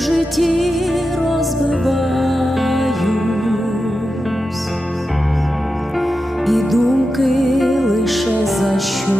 житті розбиваюсь, і думки лише за що.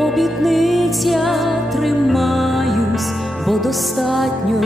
Обітниць я тримаюсь, бо достатньо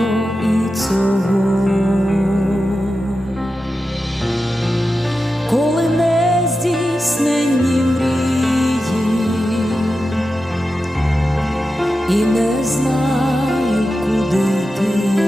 і не знаю, куди ти.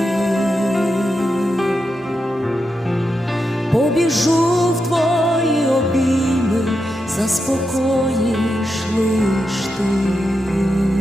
Побіжу в твої обійми, заспокоїш лиш ти.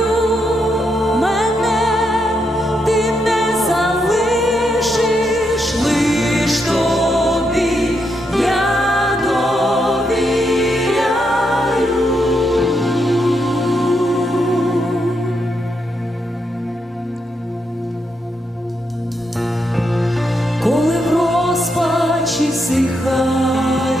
Розпачі сихаю,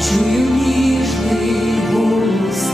чую ніжний голос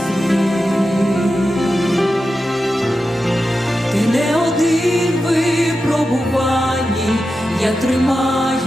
ти не один випробуванні, я тримаю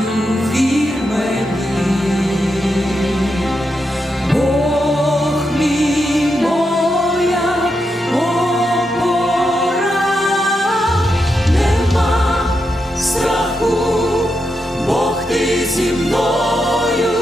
зі мною,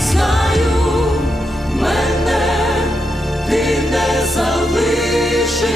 знаю мене, ти не залишиш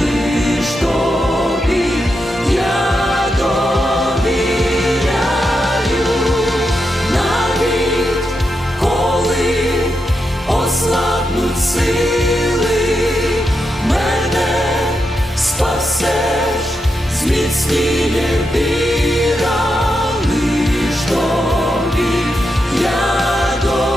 лиш тобі, я довіряю. Навіть коли ослабнуть сили,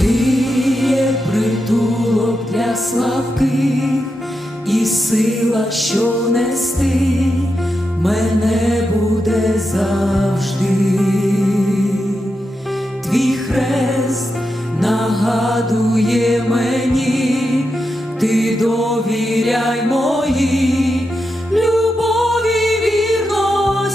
Ти є притулок для слабких і сила, що нести мене буде завжди.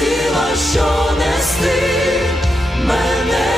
Сила, що нести мене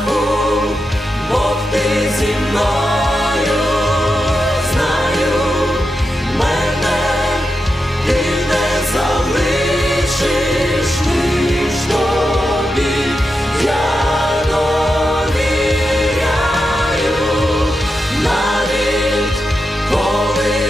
страху, Бог ти зі мною, знаю мене, ти не залишиш лиш тобі, я довіряю, навіть коли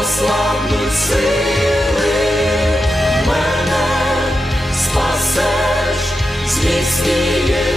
ослабнуть сили, мене спасеш, зміцніє